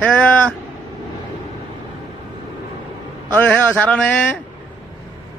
혜야야. 어, 혜야, 잘하네.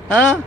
어?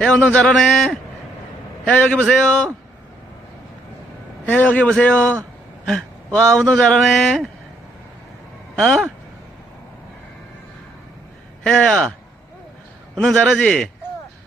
혜야, 운동 잘하네. 혜야, 여기 보세요. 혜야, 여기 보세요. 와, 운동 잘하네. 어? 혜야야, 운동 잘하지?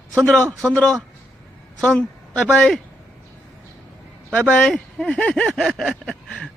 손 들어, 손 들어. 손, 빠이빠이. 빠이빠이.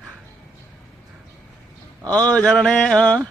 어, 잘하네, 어.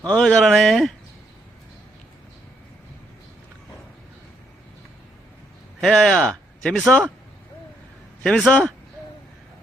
어, 잘하네. 혜야야, 재밌어? 재밌어?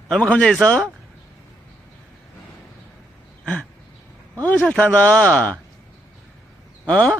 얼마큼 재밌어? 어, 잘 탄다. 어?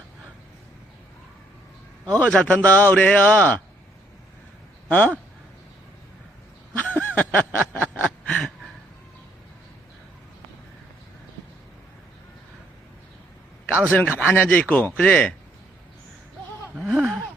어, 잘 탄다, 우리 혜야. 어? 까무스는 가만히 앉아있고, 그지?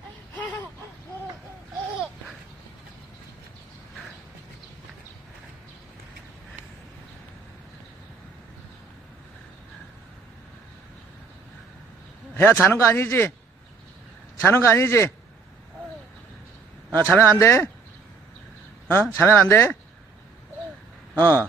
혜야, 자는 거 아니지? 자는 거 아니지? 어, 자면 안 돼? 어? 자면 안 돼? 어.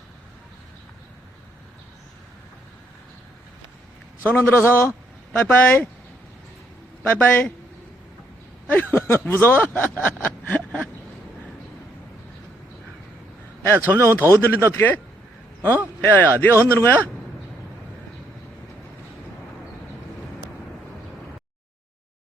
손 흔들어서 빠이빠이 빠이빠이 아이고 무서워 야 점점 더 흔들린다 어떡해 어? 혜야야 네가 흔드는 거야?